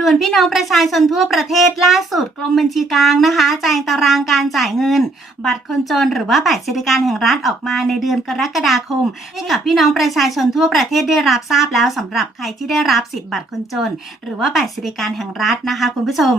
ด่วนพี่น้องประชาชนทั่วประเทศล่าสุดกรมบัญชีกลางนะคะแจงตารางการจ่ายเงิน บัตรคนจนหรือว่าบัตรสวัสดิการแห่งรัฐออกมาในเดือนกรกฎาคม ให้กับพี่น้องประชาชนทั่วประเทศได้รับทราบแล้วสำหรับใครที่ได้รับสิทธิ์บัตรคนจน หรือว่าบัตรสวัสดิการแห่งรัฐนะคะ คุณผู้ชม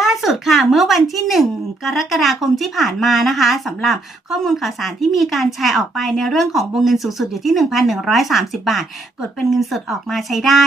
ล่าสุดค่ะเมื่อวันที่ 1 กรกฎาคมที่ผ่านมานะคะสำหรับข้อมูลข่าวสารที่มีการแชร์ออกไปในเรื่องของวงเงินสูงสุดอยู่ที่ 1,130 บาท กดเป็นเงินสดออกมาใช้ได้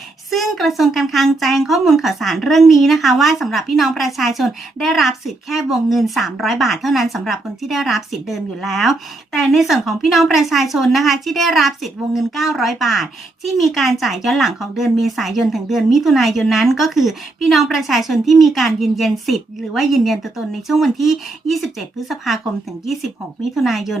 ซึ่งกระทรวงการคลังแจ้งข้อมูลข่าวสารเรื่องนี้นะคะ ว่าสำหรับพี่น้องประชาชนได้รับสิทธิ์แค่วงเงิน 300 บาท เท่านั้นสำหรับคนที่ได้รับสิทธิ์เดิมอยู่แล้ว แต่ในส่วนของพี่น้องประชาชนนะคะ ที่ได้รับสิทธิ์วงเงิน 900 บาท ที่มีการจ่ายย้อนหลังของเดือนเมษายนถึงเดือนมิถุนายนนั้น ก็คือพี่น้องประชาชนที่มีการยืนยันสิทธิ์หรือว่ายืนยันตัวตนในช่วงวันที่ 27 พฤษภาคมถึง 26 มิถุนายน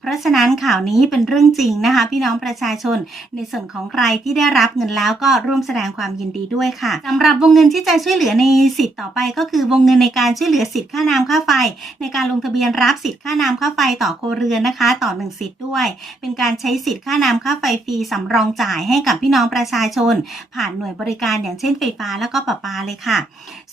เพราะฉะนั้นข่าวนี้เป็นเรื่องจริงนะคะ พี่น้องประชาชนในส่วนของใครที่ได้รับเงินแล้วก็ร่วมแสดงความยินดีด้วยค่ะสำหรับวงเงินที่จะช่วยเหลือในสิทธิ์ต่อไป ก็คือวงเงินในการช่วยเหลือสิทธิ์ค่าน้ำค่าไฟ ในการลงทะเบียนรับสิทธิ์ค่าน้ำค่าไฟต่อครัวเรือนนะคะ ต่อหนึ่งสิทธิ์ด้วย เป็นการใช้สิทธิ์ค่าน้ำค่าไฟฟรีสำรองจ่ายให้กับพี่น้องประชาชน ผ่านหน่วยบริการอย่างเช่นไฟฟ้าแล้วก็ประปาเลยค่ะ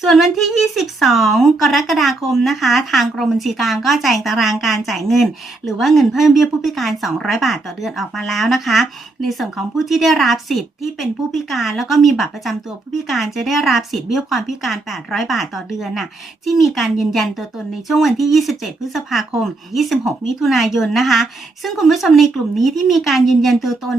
ส่วนวันที่ 22 กรกฎาคมนะคะ ทางกรมบัญชีกลางก็แจงตารางการจ่ายเงิน หรือว่าเงินเพิ่มเบี้ยผู้พิการ 200 บาทต่อเดือนออกมาแล้วนะคะ ในส่วนของผู้ที่ได้รับสิทธิ์ที่เป็นผู้พิการ แล้วก็มีบัตรประจำตัวผู้พิการจะได้รับสิทธิ์เบี้ยความพิการ 800 บาทต่อเดือนน่ะที่มีการยืนยันตัวตนในช่วงวันที่ 27 พฤษภาคม 26 มิถุนายนนะคะ ซึ่งคุณผู้ชมในกลุ่มนี้ที่มีการยืนยันตัวตน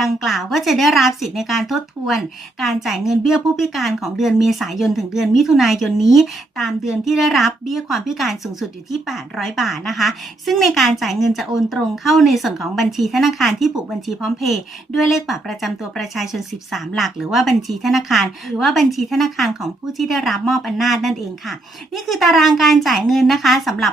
ดังกล่าวก็จะได้รับสิทธิ์ในการทดทวน การจ่ายเงินเบี้ยผู้พิการของเดือนเมษายนถึงเดือนมิถุนายนนี้ ตามเดือนที่ได้รับเบี้ยความพิการสูงสุดอยู่ที่ 800 บาทนะคะ ซึ่งในการจ่ายเงินจะโอนตรงเข้าในส่วนของบัญชีธนาคารที่ผูกบัญชีพร้อมเพย์ด้วยเลขบัตรประจำตัวประชาชน 13 หลัก หรือว่าบัญชีธนาคาร หรือว่าบัญชีธนาคารของผู้ที่ได้รับมอบอำนาจนั่นเองค่ะ นี่คือตารางการจ่ายเงินนะคะสำหรับ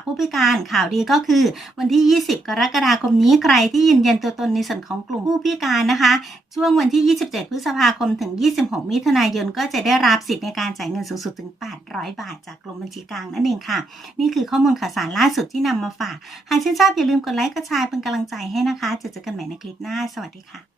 ผู้พิการข่าวดีก็คือ วันที่ 20 กรกฎาคมนี้ใครที่ยืนยันตัวตนในส่วนของกลุ่มผู้พิการนะคะ ช่วงวันที่ 27 พฤษภาคมถึง 26 มิถุนายน ก็จะได้รับสิทธิ์ในการจ่ายเงินสูงสุดถึง 800 บาท จากกรมบัญชีกลางนั่นเองค่ะ นี่คือข้อมูลข่าวสารล่าสุดที่นำมาฝากหากชื่นชอบอย่าลืมกดไลค์กดแชร์เป็นกำลังใจให้นะคะจะเจอกันใหม่ในคลิปหน้า สวัสดีค่ะ